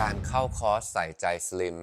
การเข้าคอร์สใส่ใจสลิม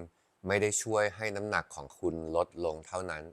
ไม่ได้ช่วยให้น้ำหนักของคุณลดลงเท่านั้น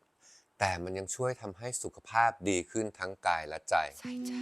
แต่มันยังช่วยทำให้สุขภาพดีขึ้นทั้งกายและใจใส่ใจ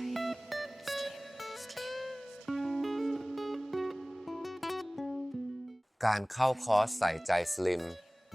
การเข้าคอร์สใส่ใจสลิม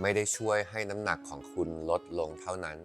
ไม่ได้ช่วยให้น้ำหนักของคุณลดลงเท่านั้น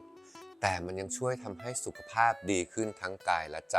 แต่มันยังช่วยทำให้สุขภาพดีขึ้นทั้งกายและใจ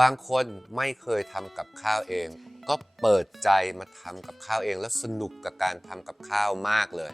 บางคนไม่เคยทำกับข้าวเอง ก็เปิดใจมาทำกับข้าวเอง แล้วสนุกกับการทำกับข้าวมากเลย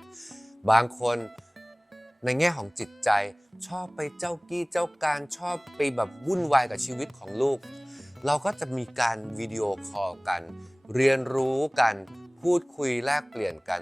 บางคนในแง่ของจิตใจชอบไปเจ้ากี้เจ้าการชอบไปแบบวุ่นวายกับชีวิตของลูก เราก็จะมีการวิดีโอคอลกัน เรียนรู้กันพูดคุยแลกเปลี่ยนกัน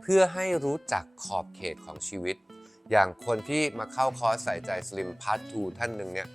เพื่อให้รู้จักขอบเขตของชีวิต อย่างคนที่มาเข้าคอร์สใส่ใจสลิมพาร์ท2ท่านหนึ่งเนี่ย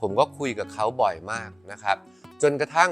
ผมก็คุยกับเขาบ่อยมากนะครับ จนกระทั่ง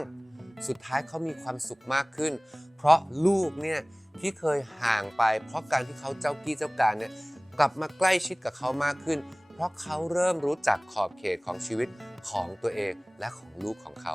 สุดท้ายเขามีความสุขมากขึ้น เพราะลูกเนี่ยที่เคยห่างไป เพราะการที่เขาเจ้ากี้เจ้าการเนี่ยกลับมาใกล้ชิดกับเขามากขึ้น เพราะเขาเริ่มรู้จักขอบเขตของชีวิตของตัวเองและของลูกของเขา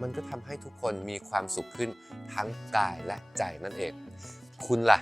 มันก็ทำให้ทุกคนมีความสุขขึ้นทั้งกายและใจนั่นเอง คุณล่ะ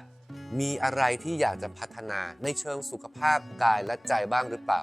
มีอะไรที่อยากจะพัฒนาในเชิงสุขภาพกายและใจบ้างหรือเปล่า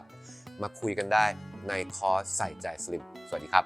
มาคุยกันได้ในคอร์สใส่ใจสลิม สวัสดีครับ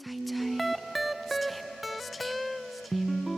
ใส่ใจ Thank you.